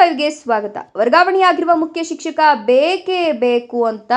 ಫೈವ್ಗೆ ಸ್ವಾಗತ. ವರ್ಗಾವಣೆಯಾಗಿರುವ ಮುಖ್ಯ ಶಿಕ್ಷಕ ಬೇಕೇ ಬೇಕು ಅಂತ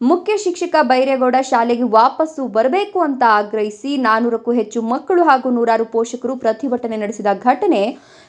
ಮುಖ್ಯ ಶಿಕ್ಷಕ ಬೈರೇಗೌಡ ಶಾಲೆಗೆ ವಾಪಸ್ಸು ಬರಬೇಕು ಅಂತ ಆಗ್ರಹಿಸಿ ನಾನೂರಕ್ಕೂ ಹೆಚ್ಚು ಮಕ್ಕಳು ಹಾಗೂ ನೂರಾರು ಪೋಷಕರು ಪ್ರತಿಭಟನೆ ನಡೆಸಿದ ಘಟನೆ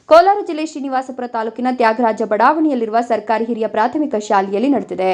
ಕೋಲಾರ ಜಿಲ್ಲೆ ಶ್ರೀನಿವಾಸಪುರ ತಾಲೂಕಿನ ತ್ಯಾಗರಾಜ ಬಡಾವಣೆಯಲ್ಲಿರುವ ಸರ್ಕಾರಿ ಹಿರಿಯ ಪ್ರಾಥಮಿಕ ಶಾಲೆಯಲ್ಲಿ ನಡೆದಿದೆ.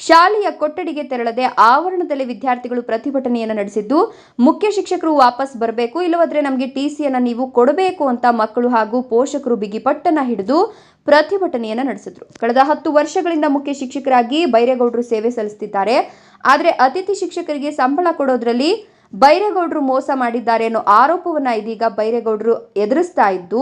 ಶಾಲೆಯ ಕೊಠಡಿಗೆ ತೆರಳದೆ ಆವರಣದಲ್ಲಿ ವಿದ್ಯಾರ್ಥಿಗಳು ಪ್ರತಿಭಟನೆಯನ್ನು ನಡೆಸಿದ್ದು, ಮುಖ್ಯ ಶಿಕ್ಷಕರು ವಾಪಸ್ ಬರಬೇಕು, ಇಲ್ಲವಾದ್ರೆ ನಮಗೆ ಟಿಸಿಯನ್ನು ನೀವು ಕೊಡಬೇಕು ಅಂತ ಮಕ್ಕಳು ಹಾಗೂ ಪೋಷಕರು ಬಿಗಿಪಟ್ಟನ್ನ ಹಿಡಿದು ಪ್ರತಿಭಟನೆಯನ್ನು ನಡೆಸಿದ್ರು. ಕಳೆದ ಹತ್ತು ವರ್ಷಗಳಿಂದ ಮುಖ್ಯ ಶಿಕ್ಷಕರಾಗಿ ಬೈರೇಗೌಡರು ಸೇವೆ ಸಲ್ಲಿಸುತ್ತಿದ್ದಾರೆ ಆದರೆ ಅತಿಥಿ ಶಿಕ್ಷಕರಿಗೆ ಸಂಬಳ ಕೊಡೋದ್ರಲ್ಲಿ ಬೈರೇಗೌಡರು ಮೋಸ ಮಾಡಿದ್ದಾರೆ ಅನ್ನೋ ಆರೋಪವನ್ನ ಇದೀಗ ಬೈರೇಗೌಡರು ಎದುರಿಸ್ತಾ ಇದ್ದು,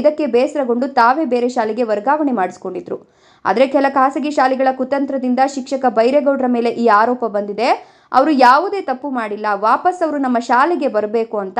ಇದಕ್ಕೆ ಬೇಸರಗೊಂಡು ತಾವೇ ಬೇರೆ ಶಾಲೆಗೆ ವರ್ಗಾವಣೆ ಮಾಡಿಸಿಕೊಂಡಿದ್ರು. ಆದರೆ ಕೆಲ ಖಾಸಗಿ ಶಾಲೆಗಳ ಕುತಂತ್ರದಿಂದ ಶಿಕ್ಷಕ ಬೈರೇಗೌಡರ ಮೇಲೆ ಈ ಆರೋಪ ಬಂದಿದೆ. ಅವರು ಯಾವುದೇ ತಪ್ಪು ಮಾಡಿಲ್ಲ, ವಾಪಸ್ ಅವರು ನಮ್ಮ ಶಾಲೆಗೆ ಬರಬೇಕು ಅಂತ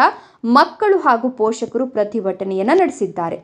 ಮಕ್ಕಳು ಹಾಗೂ ಪೋಷಕರು ಪ್ರತಿಭಟನೆಯನ್ನ ನಡೆಸಿದ್ದಾರೆ.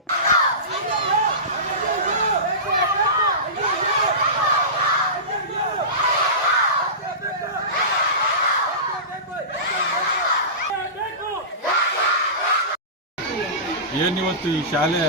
ಏನಿವತ್ತು ಈ ಶಾಲೆ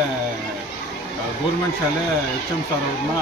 ಗೌರ್ಮೆಂಟ್ ಶಾಲೆ ಎಚ್ ಎಂ ಸರ್ ಅವ್ರನ್ನ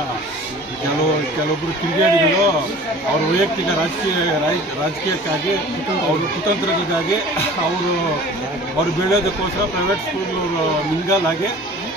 ಕೆಲವು ಕೆಲವೊಬ್ಬರು ಕ್ರಿಕೆಟ್ಗಳು ಅವ್ರ ವೈಯಕ್ತಿಕ ರಾಜಕೀಯ ರಾಜಕೀಯಕ್ಕಾಗಿ ಅವರು ಕುತಂತ್ರಗಳಿಗಾಗಿ ಅವರು ಅವ್ರು ಬೆಳೆಯೋದಕ್ಕೋಸ್ಕರ ಪ್ರೈವೇಟ್ ಸ್ಕೂಲ್ ಮಿಂಗಲಾಗಿ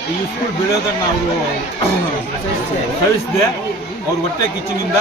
ಈ ಸ್ಕೂಲ್ ಬೀಳೋದನ್ನು ಅವರು ಸಹಿಸಿದೆ ಅವ್ರ ಹೊಟ್ಟೆ ಕಿಚ್ಚಿನಿಂದ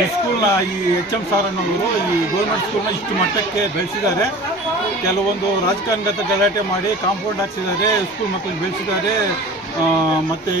ಈ ಸ್ಕೂಲ್ನ ಈ ಎಚ್ ಎಂ ಸಾರ್ ಅನ್ನೋರು ಈ ಗೌರ್ಮೆಂಟ್ ಸ್ಕೂಲ್ನ ಇಷ್ಟು ಮಟ್ಟಕ್ಕೆ ಬೆಳೆಸಿದ್ದಾರೆ. ಕೆಲವೊಂದು ರಾಜಕಾರಣಗತ ಗಲಾಟೆ ಮಾಡಿ ಕಾಂಪೌಂಡ್ ಹಾಕ್ಸಿದ್ದಾರೆ ಸ್ಕೂಲ್ ಮಕ್ಕಳಿಗೆ ಬೆಳೆಸಿದ್ದಾರೆ. ಮತ್ತು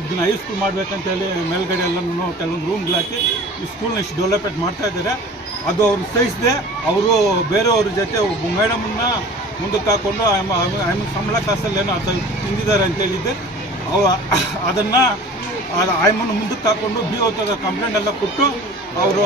ಇದನ್ನ ಹೈ ಸ್ಕೂಲ್ ಮಾಡಬೇಕಂತೇಳಿ ಮೇಲ್ಗಡೆ ಎಲ್ಲನೂ ಕೆಲವೊಂದು ರೂಮ್ಗಳು ಹಾಕಿ ಈ ಸ್ಕೂಲ್ನ ಇಷ್ಟು ಡೆವಲಪ್ಮೆಂಟ್ ಮಾಡ್ತಾ ಇದ್ದಾರೆ. ಅದು ಅವ್ರು ಸಹಿಸದೆ, ಅವರು ಬೇರೆಯವ್ರ ಜೊತೆ ಒಬ್ಬ ಮೇಡಮನ್ನ ಮುಂದಕ್ಕೆ ಹಾಕೊಂಡು ಆಯಮ್ಮ ಸಂಬಳ ಸಂಬಳ ಕಾಸಲ್ಲೇನೋ ಅದು ತಿಂದಿದ್ದಾರೆ ಅಂತೇಳಿದ್ದೆ ಅವ ಅದನ್ನು ಆಯಮ್ಮನ ಮುಂದಕ್ಕೆ ಹಾಕ್ಕೊಂಡು ಬಿ ಓದ ಕಂಪ್ಲೇಂಟ್ ಎಲ್ಲ ಕೊಟ್ಟು ಅವರು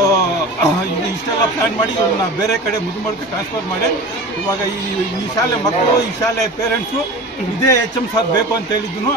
ಇಷ್ಟೆಲ್ಲ ಪ್ಲ್ಯಾನ್ ಮಾಡಿ ಇವನ್ನ ಬೇರೆ ಕಡೆ ಮುದುಮಡ್ಕೆ ಟ್ರಾನ್ಸ್ಫರ್ ಮಾಡಿ. ಇವಾಗ ಈ ಈ ಶಾಲೆ ಮಕ್ಕಳು, ಈ ಶಾಲೆ ಪೇರೆಂಟ್ಸು ಇದೇ ಎಚ್ ಎಂ ಸಾರ್ ಬೇಕು ಅಂತ ಹೇಳಿದ್ದು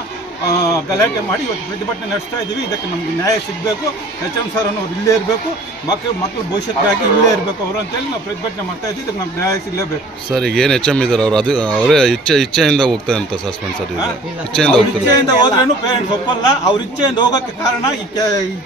ಗಲಾಟೆ ಮಾಡಿ ಇವತ್ತು ಪ್ರತಿಭಟನೆ ನಡೆಸ್ತಾ ಇದ್ದೀವಿ ಇದಕ್ಕೆ ನಮ್ಗೆ ನ್ಯಾಯ ಸಿಗಬೇಕು. ಎಚ್ ಎಂ ಸರ್ ಅನ್ನೋರು ಇಲ್ಲೇ ಇರಬೇಕು. ಮಕ್ಕಳು ಮಕ್ಕಳು ಭವಿಷ್ಯಕ್ಕಾಗಿ ಇಲ್ಲೇ ಇರಬೇಕು ಅವರು ಅಂತೇಳಿ ನಾವು ಪ್ರತಿಭಟನೆ ಮಾಡ್ತಾ ಇದ್ದೀವಿ. ಇದಕ್ಕೆ ನಮ್ಗೆ ನ್ಯಾಯ ಸಿಗಲೇಬೇಕು. ಸರ್ ಈಗ ಏನು ಎಚ್ ಎಂ ಇದ್ದಾರೆ ಅವರು? ಅದು ಅವರೇ ಇಚ್ಛೆ ಇಚ್ಛೆಯಿಂದ ಹೋಗ್ತಾರೆ ಅಂತ ಸಸ್ಪೆಂಡ್ ಸರ್ ಇದು ಇಚ್ಛೆಯಿಂದ ಹೋಗ್ತಾರೆ ಇಚ್ಛೆಯಿಂದ ಹೋದ್ರೂ ಪೇರೆಂಟ್ಸ್ ಒಪ್ಪಲ್ಲ. ಅವ್ರ ಇಚ್ಛೆಯಿಂದ ಹೋಗೋಕ್ಕೆ ಕಾರಣ ಈ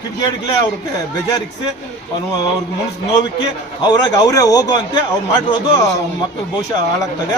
ಕಿಡಿಗೇಡಿಗಳೇ ಅವ್ರಿಗೆ ಬೇಜಾರಿಗಿಸಿ ಅವ್ನು ಅವ್ರಿಗೆ ಮುನ್ಸ್ ನೋವಿಕ್ಕಿ ಅವ್ರಾಗ ಅವರೇ ಹೋಗೋ ಅಂತೆ ಅವ್ರು ಮಾಡಿರೋದು ಮಕ್ಕಳು ಭವಿಷ್ಯ ಹಾಳಾಗ್ತದೆ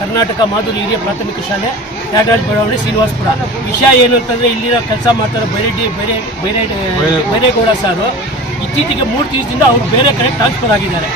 ಕರ್ನಾಟಕ ಮಾಧುರಿ ಹಿರಿಯ ಪ್ರಾಥಮಿಕ ಶಾಲೆ ತ್ಯಾಗರಾಜ ಬಡಾವಣೆ ಶ್ರೀನಿವಾಸಪುರ. ವಿಷಯ ಏನು ಅಂತಂದರೆ ಇಲ್ಲಿನ ಕೆಲಸ ಮಾಡ್ತಾರೆ ಬೈರೆಡ್ಡಿ ಬೇರೆ ಬೇರೆ ಬೈರೇಗೌಡ. ಸಾರು. ಇತ್ತೀಚೆಗೆ ಮೂರು ದಿವಸದಿಂದ ಅವರು ಬೇರೆ ಕಡೆ ಟ್ರಾನ್ಸ್ಫರ್ ಆಗಿದ್ದಾರೆ.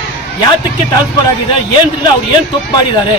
ಯಾತಕ್ಕೆ ಟ್ರಾನ್ಸ್ಫರ್ ಆಗಿದ್ದಾರೆ? ಏನ್ರಿಂದ ಅವ್ರು ಏನು ತಪ್ಪು ಮಾಡಿದ್ದಾರೆ?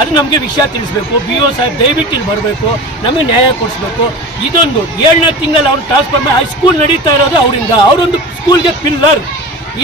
ಅದು ನಮಗೆ ವಿಷಯ ತಿಳಿಸ್ಬೇಕು. ಬಿ ಒ ಸಾಹೇಬ್ ದಯವಿಟ್ಟು ಇಲ್ಲಿ ಬರಬೇಕು. ನಮಗೆ ನ್ಯಾಯ ಕೊಡಿಸ್ಬೇಕು. ಇದೊಂದು ಏಳನೇ ತಿಂಗಳು ಅವ್ರು ಟ್ರಾನ್ಸ್ಫರ್ ಮಾಡಿ ಹೈಸ್ಕೂಲ್ ನಡೀತಾ ಇರೋದು ಅವರಿಂದ. ಅವರೊಂದು ಸ್ಕೂಲ್ಗೆ ಪಿಲ್ಲರ್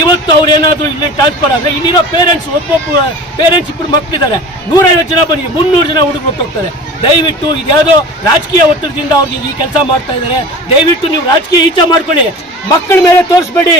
ಇವತ್ತು ಅವ್ರು ಏನಾದರೂ ಇಲ್ಲಿ ಟ್ರಾನ್ಸ್ಫರ್ ಆದರೆ ಇಲ್ಲಿರೋ ಪೇರೆಂಟ್ಸ್ ಒಬ್ಬೊಬ್ಬ ಪೇರೆಂಟ್ಸ್ ಇಬ್ಬರು ಮಕ್ಕಳಿದ್ದಾರೆ ನೂರೈವತ್ತು ಜನ ಬನ್ನಿ, ಮುನ್ನೂರು ಜನ ಹುಡುಗರು ಹೋಗ್ತಾರೆ ದಯವಿಟ್ಟು ಇದ್ಯಾವುದೋ ರಾಜಕೀಯ ಒತ್ತಡದಿಂದ ಅವ್ರಿಗೆ ಈ ಕೆಲಸ ಮಾಡ್ತಾ ಇದ್ದಾರೆ. ದಯವಿಟ್ಟು ನೀವು ರಾಜಕೀಯ ಈಚೆ ಮಾಡ್ಕೊಳ್ಳಿ. ಮಕ್ಕಳ ಮೇಲೆ ತೋರಿಸ್ಬೇಡಿ.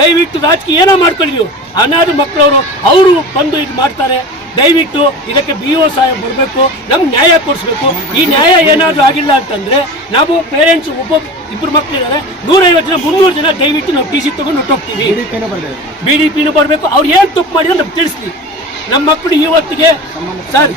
ದಯವಿಟ್ಟು ರಾಜಕೀಯ ಏನೋ ಮಾಡ್ಕೊಳ್ಳಿ ನೀವು? ಅನಾಥ ಮಕ್ಕಳವರು, ಅವರು ಬಂದು ಇದು ಮಾಡ್ತಾರೆ. ದಯವಿಟ್ಟು ಇದಕ್ಕೆ ಬಿ ಒ ಸಾಹೇಬ್ ಬರಬೇಕು ನಮ್ಗೆ ನ್ಯಾಯ ಕೊಡಿಸ್ಬೇಕು. ಈ ನ್ಯಾಯ ಏನಾದರೂ ಆಗಿಲ್ಲ ಅಂತಂದರೆ ನಾವು ಪೇರೆಂಟ್ಸ್ ಒಬ್ಬ ಇಬ್ಬರು ಮಕ್ಕಳಿದ್ದಾರೆ ನೂರೈವತ್ತು ಜನ ಮುನ್ನೂರು ಜನ ದಯವಿಟ್ಟು ನಾವು ಟಿ ಸಿ ತಗೊಂಡು ಹೊಟ್ಟೋಗ್ತೀವಿ ಬಿ ಡಿ ಪಿನೂ ಬರಬೇಕು. ಅವ್ರು ಏನು ತಪ್ಪು ಮಾಡಿದ್ರೆ ನಮ್ಗೆ ತಿಳಿಸ್ತೀವಿ ನಮ್ಮ ಮಕ್ಕಳು ಇವತ್ತಿಗೆ ಸರ್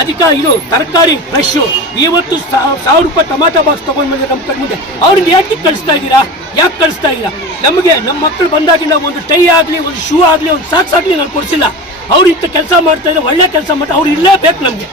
ಅಧಿಕ ಇದು ತರಕಾರಿ ಫ್ರೆಶ್ಶು ಇವತ್ತು ಸಾವಿರ ರೂಪಾಯಿ ಟೊಮಾಟೊ ಬಾಕ್ಸ್ ತಗೊಂಡ್ ಬಂದ್ರೆ ನಮ್ಮ ಕಣ್ ಮುಂದೆ ಅವ್ರಿಗೆ ಯಾಕೆ ಕಳಿಸ್ತಾ ಇದ್ದೀರಾ? ಯಾಕೆ ಕಳಿಸ್ತಾ ಇದ್ದೀರಾ? ನಮಗೆ ನಮ್ಮ ಮಕ್ಕಳು ನಾವು ಒಂದು ಟೈ ಆಗಲಿ ಒಂದು ಶೂ ಆಗಲಿ ಒಂದು ಸಾಕ್ಸ್ ಆಗಲಿ ನಾನು ಕೊಡಿಸಿಲ್ಲ. ಅವ್ರು ಇಂಥ ಕೆಲಸ ಮಾಡ್ತಾ ಇದ್ದಾರೆ ಒಳ್ಳೆ ಕೆಲಸ ಮಾಡ್ತಾರೆ ಅವ್ರು ಇರಲೇಬೇಕು ನಮಗೆ.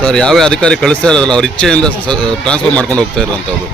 ಸರ್, ಯಾವ ಅಧಿಕಾರಿ ಕಳಿಸ್ತಾ ಇರೋದಲ್ಲ, ಅವ್ರ ಇಚ್ಛೆಯಿಂದ ಟ್ರಾನ್ಸ್ಫರ್ ಮಾಡ್ಕೊಂಡು ಹೋಗ್ತಾ ಇರೋಂಥದ್ದು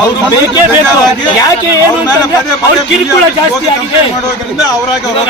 ಅವ್ರ ಬೇಕೇ ಬೇಕು ಯಾಕೆ ಏನು ಅಂತಂದ್ರೆ ಅವ್ರ ಕಿರುಕುಳ ಜಾಸ್ತಿ ಆಗಿದೆ.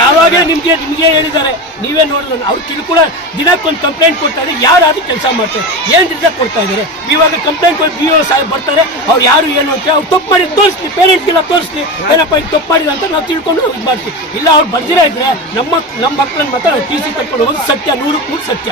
ಆವಾಗ ನಿಮ್ಗೆ ನಿಮ್ಗೆ ಹೇಳಿದ್ದಾರೆ. ನೀವೇ ನೋಡಿದ್ರು ಅವ್ರು ಕಿರುಕುಳ ದಿನಕ್ಕೊಂದು ಕಂಪ್ಲೇಂಟ್ ಕೊಡ್ತಾ ಇದ್ದಾರೆ ಯಾರು ಅದು ಕೆಲಸ ಮಾಡ್ತಾರೆ. ಏನ್ ರೀತಿ ಕೊಡ್ತಾ ಇದ್ದಾರೆ ಇವಾಗ ಕಂಪ್ಲೇಂಟ್ ಕೊಟ್ಟು ಬಿ ಒ ಸಾಹೇಬ್ ಬರ್ತಾರೆ. ಅವ್ರು ಯಾರು ಏನು ಅಂತ ಅವ್ರು ತಪ್ಪು ಮಾಡಿ ತೋರಿಸ್ಲಿ ಪೇರೆಂಟ್ಸ್ಗೆಲ್ಲ ತೋರಿಸ್ಲಿ ಏನಪ್ಪ ಇದು ತಪ್ಪು ಮಾಡಿದ ಅಂತ ನಾವು ತಿಳ್ಕೊಂಡು ಇದು ಮಾಡ್ತೀವಿ. ಇಲ್ಲ ಅವ್ರು ಬರ್ದಿರ ಇದ್ರೆ ನಮ್ಮ ನಮ್ಮ ಮಕ್ಕಳನ್ನ ಮಾತ್ರ ಟಿ ಸಿ ಕಟ್ಕೊಂಡು ಹೋಗೋದು ಸತ್ಯ. ನೂರಕ್ಕೆ ನೂರು ಸತ್ಯ.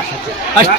ಅಷ್ಟೇ.